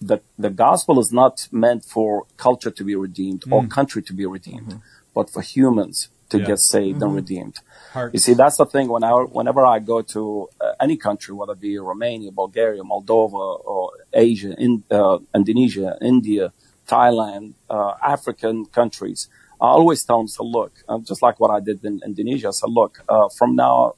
the the gospel is not meant for culture to be redeemed mm. or country to be redeemed, mm-hmm. but for humans to yeah. get saved mm-hmm. and redeemed. Hearts. You see, that's the thing. When I, whenever I go to uh, any country, whether it be Romania, Bulgaria, Moldova, or Asia, in, uh, Indonesia, India, Thailand, uh, African countries, I always tell them, so look, uh, just like what I did in Indonesia, I said, look, uh, from now,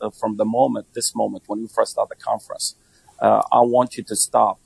uh, from the moment, this moment, when we first start the conference, I want you to stop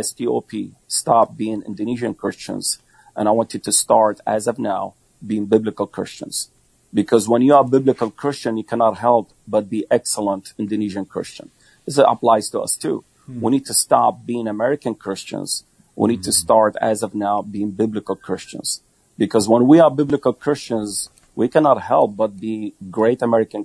STOP, stop being Indonesian Christians, and I want you to start, as of now, being biblical Christians. Because when you are a biblical Christian, you cannot help but be excellent Indonesian Christian. This applies to us too. Hmm. We need to stop being American Christians. We need to hmm. start as of now being biblical Christians. Because when we are biblical Christians, we cannot help but be great American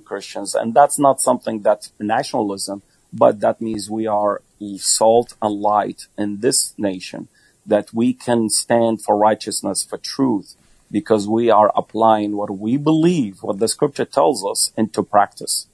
Christians. And that's not something that's nationalism, but that means we are salt and light in this nation, that we can stand for righteousness, for truth, because we are applying what we believe, what the scripture tells us into practice.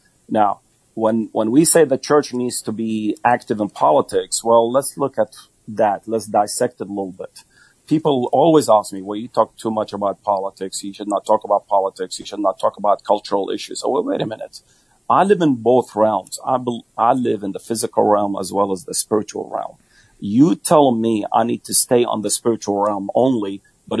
Now, when, when we say the church needs to be active in politics, well, let's look at that. Let's dissect it a little bit. People always ask me, well, you talk too much about politics. You should not talk about politics. You should not talk about cultural issues. Oh, wait, wait a minute. I live in both realms. I, be, I live in the physical realm as well as the spiritual realm. You tell me I need to stay on the spiritual realm only, but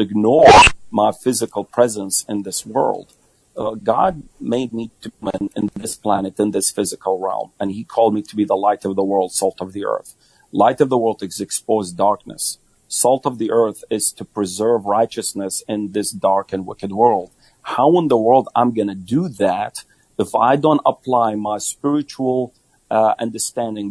ignore my physical presence in this world. Uh, God made me to in, in this planet, in this physical realm, and He called me to be the light of the world, salt of the earth. Light of the world is expose darkness. Salt of the earth is to preserve righteousness in this dark and wicked world. How in the world I'm going to do that if I don't apply my spiritual uh, understanding,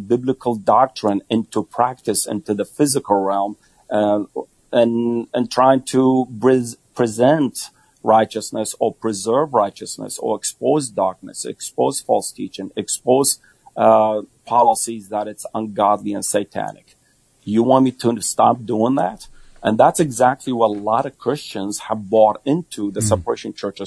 biblical doctrine into practice, into the physical realm, uh, and and trying to bris- present righteousness or preserve righteousness or expose darkness, expose false teaching, expose uh, policies that it's ungodly and satanic. You want me to stop doing that? And that's exactly what a lot of Christians have bought into the mm. separation church or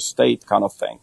state kind of thing.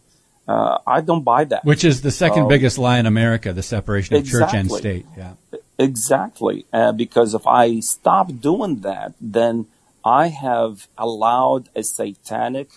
Uh, I don't buy that. Which is the second um, biggest lie in America, the separation of exactly. church and state. Yeah. Exactly. Uh, because if I stop doing that, then I have allowed a satanic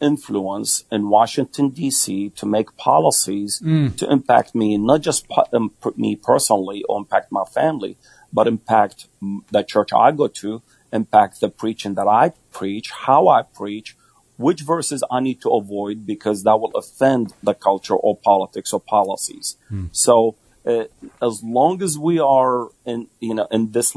influence in Washington D.C. to make policies mm. to impact me, not just um, me personally or impact my family, but impact the church I go to, impact the preaching that I preach, how I preach, which verses I need to avoid because that will offend the culture or politics or policies. Mm. So uh, as long as we are in, you know, in this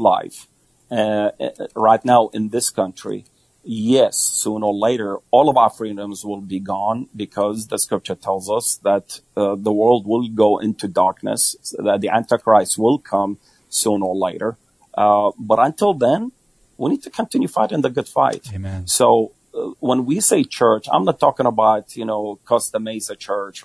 life, uh, right now in this country, yes, sooner or later, all of our freedoms will be gone because the scripture tells us that uh, the world will go into darkness, that the Antichrist will come sooner or later. Uh, but until then, we need to continue fighting the good fight. Amen. So uh, when we say church, I'm not talking about, you know, Costa Mesa Church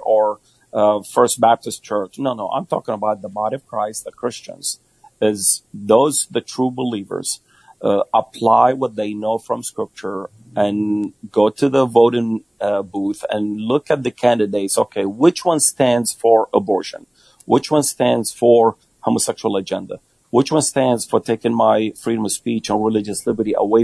or uh, First Baptist Church. No, no, I'm talking about the body of Christ, the Christians is those, the true believers, uh, apply what they know from scripture and go to the voting uh, booth and look at the candidates. Okay, which one stands for abortion? Which one stands for homosexual agenda? Which one stands for taking my freedom of speech and religious liberty away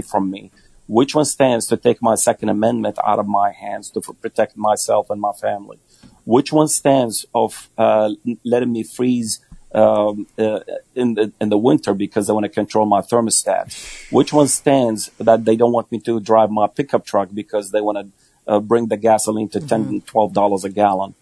from me? Which one stands to take my second amendment out of my hands to protect myself and my family? Which one stands of uh, letting me freeze um, uh, in the in the winter because they want to control my thermostat? Which one stands that they don't want me to drive my pickup truck because they want to uh, bring the gasoline to 10 Mm-hmm. 12 dollars a gallon?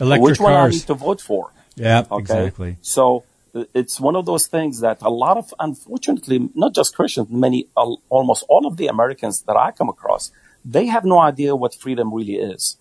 Electric Which one I need to vote for? Yeah, Okay. exactly. So uh, it's one of those things that a lot of, unfortunately, not just Christians, many, uh, almost all of the Americans that I come across, they have no idea what freedom really is.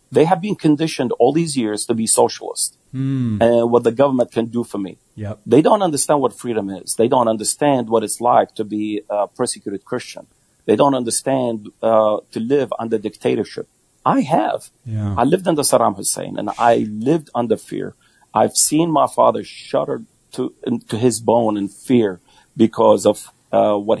They have been conditioned all these years to be socialist Hmm. and what the government can do for me. Yep. They don't understand what freedom is. They don't understand what it's like to be a persecuted Christian. They don't understand uh, to live under dictatorship. I have. Yeah. I lived under Saddam Hussein, and I lived under fear. I've seen my father shudder to to his bone in fear because of uh, what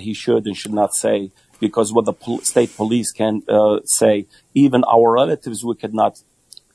he should and should not say, because what the pol- state police can uh, say. Even our relatives, we could not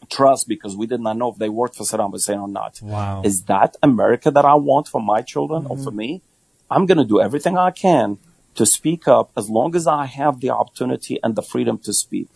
trust because we did not know if they worked for Saddam Hussein or not. Wow. Is that America that I want for my children or for me? I'm going to do everything I can to speak up as long as I have the opportunity and the freedom to speak.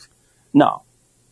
Now,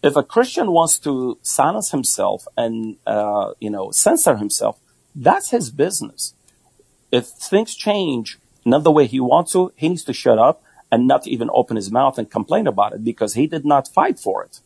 if a Christian wants to silence himself and, uh, you know, censor himself, that's his business. If things change not the way he wants to, he needs to shut up and not even open his mouth and complain about it because he did not fight for it.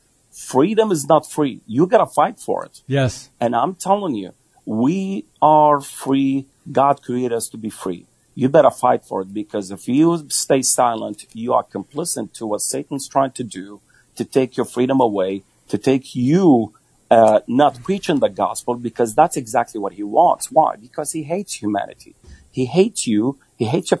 Freedom is not free. You gotta fight for it. Yes. And I'm telling you, we are free. God created us to be free. You better fight for it because if you stay silent, you are complicit to what Satan's trying to do to take your freedom away, to take you uh, not preaching the gospel because that's exactly what he wants. Why? Because he hates humanity. He hates you. He hates your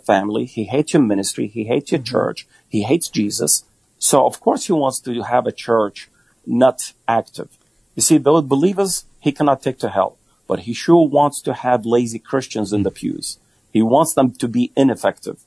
family. He hates your ministry. He hates your church. He hates Jesus. So of course he wants to have a church not active. You see, those believers he cannot take to hell, but he sure wants to have lazy Christians in the pews. He wants them to be ineffective.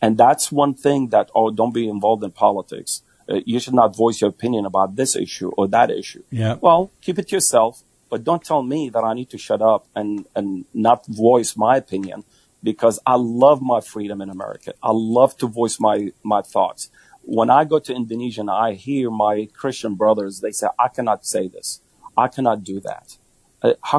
And that's one thing that, oh, don't be involved in politics. Uh, you should not voice your opinion about this issue or that issue. Yeah. Well, keep it to yourself, but don't tell me that I need to shut up and, and not voice my opinion because I love my freedom in America. I love to voice my, my thoughts. When I go to Indonesia and I hear my Christian brothers, they say, I cannot say this. I cannot do that. Uh, how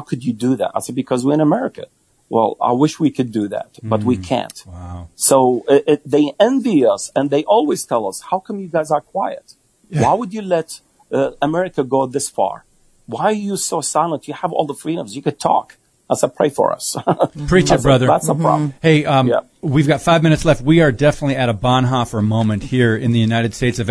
could you do that? I said, because we're in America. Well, I wish we could do that, but we can't. Wow. So it, it, they envy us and they always tell us, how come you guys are quiet? Why would you let uh, America go this far? Why are you so silent? You have all the freedoms. You could talk. I said, pray for us. Preach it, That's a- brother. That's a problem. Hey, um, Yeah. we've got five minutes left. We are definitely at a Bonhoeffer moment here in the United States of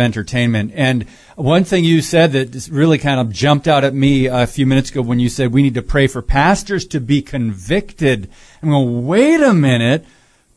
entertainment. And one thing you said that really kind of jumped out at me a few minutes ago when you said we need to pray for pastors to be convicted. I'm going, wait a minute.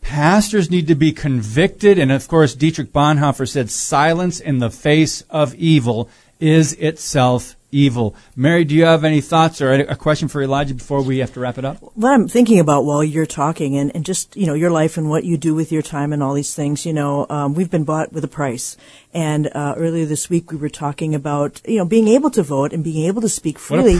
Pastors need to be convicted. And of course, Dietrich Bonhoeffer said silence in the face of evil is itself evil. Mary, do you have any thoughts or a question for Elijah before we have to wrap it up? what I'm thinking about while you're talking and, and just, you know, your life and what you do with your time and all these things, you know, um, we've been bought with a price. And uh, earlier this week we were talking about, you know, being able to vote and being able to speak What a freely.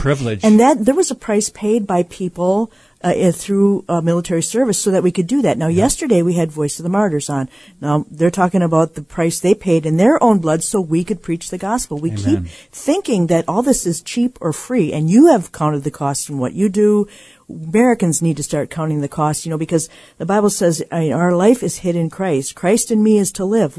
privilege. And that there was a price paid by people uh, uh, through uh, military service so that we could do that. Now, yesterday we had Voice of the Martyrs on. Now, they're talking about the price they paid in their own blood so we could preach the gospel. We Amen. keep thinking that all this is cheap or free, and you have counted the cost in what you do. Americans need to start counting the cost, you know, because the Bible says I mean, our life is hid in Christ. Christ in me is to live.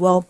Well,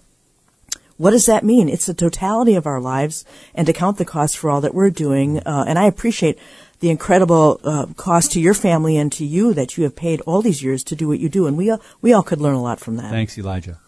what does that mean? It's the totality of our lives and to count the cost for all that we're doing. Uh, and I appreciate the incredible uh, cost to your family and to you that you have paid all these years to do what you do. And we all, we all could learn a lot from that. Thanks, Elijah.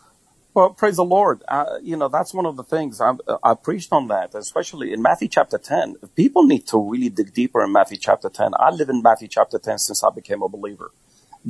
Well, praise the Lord. Uh, you know, that's one of the things I've, I preached on that, especially in Matthew chapter 10. People need to really dig deeper in Matthew chapter 10. I live in Matthew chapter 10 since I became a believer.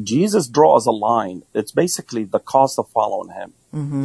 Jesus draws a line. It's basically the cost of following him.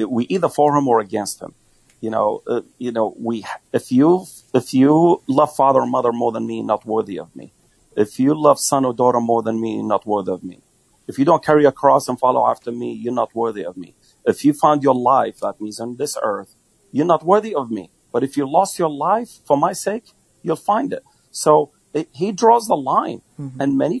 It- we either for him or against him. You know, uh, you know, we, if you, if you love father or mother more than me, not worthy of me. If you love son or daughter more than me, not worthy of me. If you don't carry a cross and follow after me, you're not worthy of me. If you found your life, that means on this earth, you're not worthy of me. But if you lost your life for my sake, you'll find it. So it, he draws the line. Mm-hmm. And many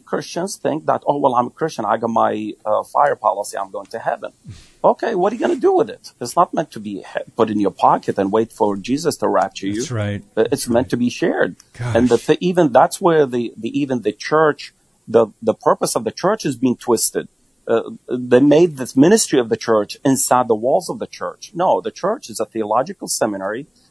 Christians think that, oh, well, I'm a Christian. I got my uh, fire policy. I'm going to heaven. Okay, what are you going to do with it? It's not meant to be put in your pocket and wait for Jesus to rapture you. That's right. It's that's meant right. to be shared. Gosh. And the th- even that's where the, the even the church, the the purpose of the church is being twisted. Uh, they made this ministry of the church inside the walls of the church. No, the church is a theological seminary.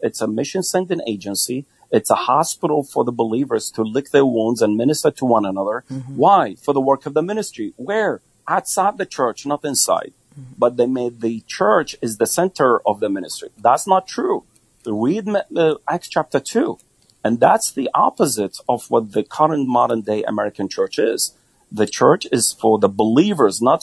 It's a mission sending agency. It's a hospital for the believers to lick their wounds and minister to one another. Mm-hmm. Why? For the work of the ministry. Where? Outside the church, not inside. Mm-hmm. But they made the church is the center of the ministry. That's not true. Read uh, Acts chapter 2. And that's the opposite of what the current modern day American church is. The church is for the believers, not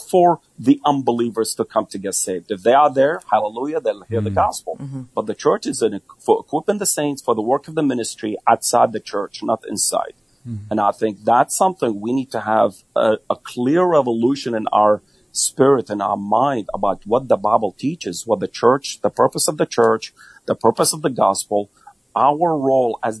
for the unbelievers to come to get saved. If they are there, hallelujah, they'll hear the mm-hmm. gospel. Mm-hmm. But the church is in, for equipping the saints for the work of the ministry outside the church, not inside. Mm-hmm. And I think that's something we need to have a, a clear revolution in our spirit and our mind about what the Bible teaches, what the church, the purpose of the church, the purpose of the gospel, our role as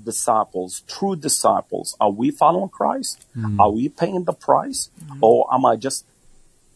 disciples, true disciples. Are we following Christ? Hmm. Are we paying the price? Hmm. Or am I just,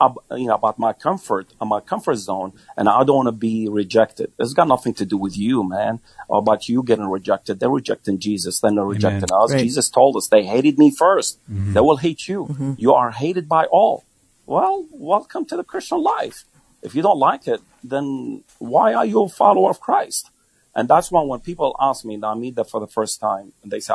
you know, about my comfort, uh, my comfort zone, and I don't want to be rejected? It's got nothing to do with you, man, or about you getting rejected. They're rejecting Jesus, then they're rejecting us. Right. Jesus told us they hated me 1st mm-hmm. They will hate you. Mm-hmm. You are hated by all. Well, welcome to the Christian life. If you don't like it, then why are you a follower of Christ? And that's why when people ask me, and I meet them for the first time, and they say,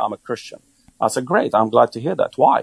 I'm a Christian. I say, great, I'm glad to hear that. Why?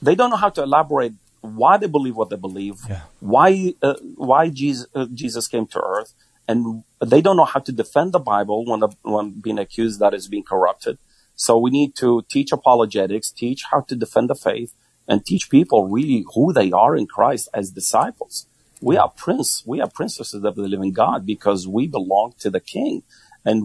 They don't know how to elaborate why they believe what they believe, Yeah. why, uh, why Jesus, uh, Jesus came to earth, and they don't know how to defend the Bible when, when being accused that it's being corrupted. So we need to teach apologetics, teach how to defend the faith, and teach people really who they are in Christ as disciples. We are prince, we are princesses of the living God because we belong to the King, and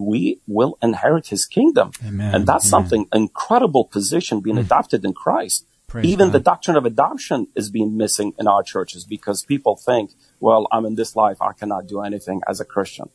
we will inherit His kingdom. Amen. And that's Amen. something incredible position being adopted in Christ. Praise Even God. the doctrine of adoption is being missing in our churches because people think, well, I'm in this life, I cannot do anything as a Christian.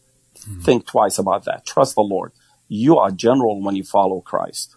Hmm. Think twice about that. Trust the Lord. You are general when you follow Christ.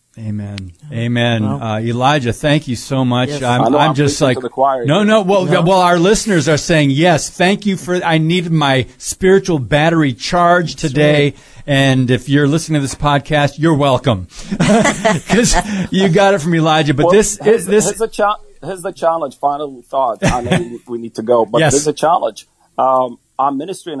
Amen. Amen. Well- uh, Elijah, thank you so much. Yes. I'm, I know I'm I'm just like, to the choir no, no. Well, No. well, our listeners are saying yes. Thank you for. I needed my spiritual battery charged today. And if you're listening to this podcast, you're welcome because you got it from Elijah. But Well, this, here's, this, here's, the cha- here's the challenge. Final thought. I know we- we need to go, but Yes. there's a challenge. Um, our ministry in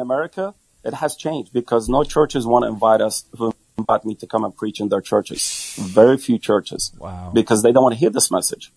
America, it has changed because no churches want to invite us, me to come and preach in their churches. Very few churches. Wow. Because they don't want to hear this message.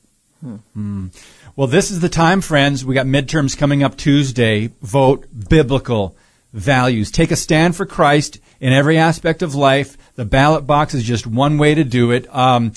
Well, this is the time, friends. We got midterms coming up Tuesday. Vote biblical values. Take a stand for Christ in every aspect of life. The ballot box is just one way to do it. Um,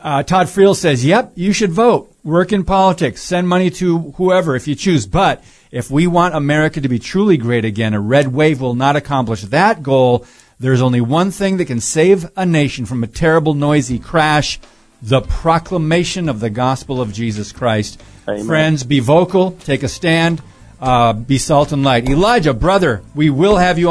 uh, Todd Friel says, "Yep, you should vote. Work in politics. Send money to whoever if you choose. But if we want America to be truly great again, a red wave will not accomplish that goal. There's only one thing that can save a nation from a terrible, noisy crash." the proclamation of the gospel of Jesus Christ. Amen. Friends, be vocal, take a stand, uh, be salt and light. Elijah, brother, we will have you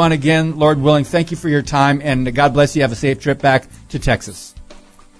on again, Lord willing. Thank you for your time, and God bless you. Have a safe trip back to Texas.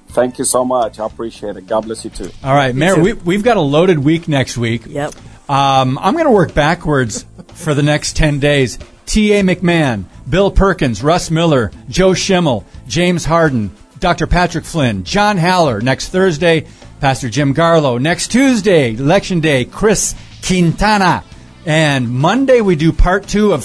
Thank you so much. I appreciate it. God bless you too. All right, Mayor, too. we, we've got a loaded week next week. Yep. Um, I'm going to work backwards for the next 10 days. T.A. McMahon, Bill Perkins, Russ Miller, Joe Schimmel, James Harden, Dr. Patrick Flynn, John Haller next Thursday, Pastor Jim Garlow. Next Tuesday, Election Day, Chris Quintana. And Monday, we do part two of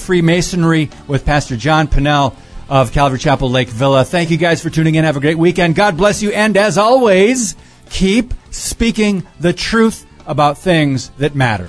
Freemasonry with Pastor John Pinnell of Calvary Chapel Lake Villa. Thank you guys for tuning in. Have a great weekend. God bless you. And as always, keep speaking the truth about things that matter.